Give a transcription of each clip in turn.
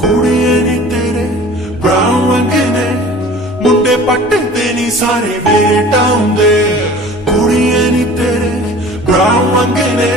ਕੁੜੀਏ ਨਹੀਂ ਤੇਰੇ ਬ੍ਰਾਊਨ ਵੰਗੇ ਨੇ। ਮੁੰਡੇ ਪੱਟਦੇ ਨਹੀਂ ਸਾਰੇ ਮੇਰੇ ਟਾਊਨ ਦੇ ਕੁੜੀਏ ਨਹੀਂ ਤੇਰੇ ਬ੍ਰਾਊਨ ਵੰਗੇ ਨੇ।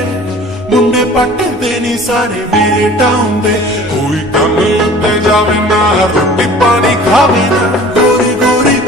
ਮੁੰਡੇ ਪੱਟਦੇ ਨਹੀਂ ਸਾਰੇ ਮੇਰੇ ਟਾਊਨ ਦੇ ਕੋਈ ਕੰਮ ਉੱਤੇ ਜਾਵੇ ਨਾ, ਰੋਟੀ ਪਾਣੀ ਖਾਵੇ ਨਾ। ਗੋਰੀ ਗੋਰੀ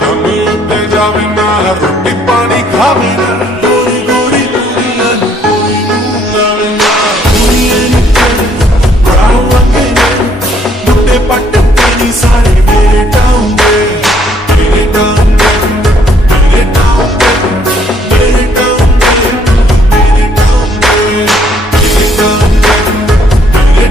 ਕੰਮ ਉੱਤੇ ਜਾਵੇ ਨਾ, ਰੋਟੀ ਪਾਣੀ ਖਾਵੇ ਨਾ।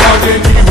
I'll get you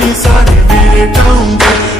Sunny, sunny, be it down there.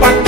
pa'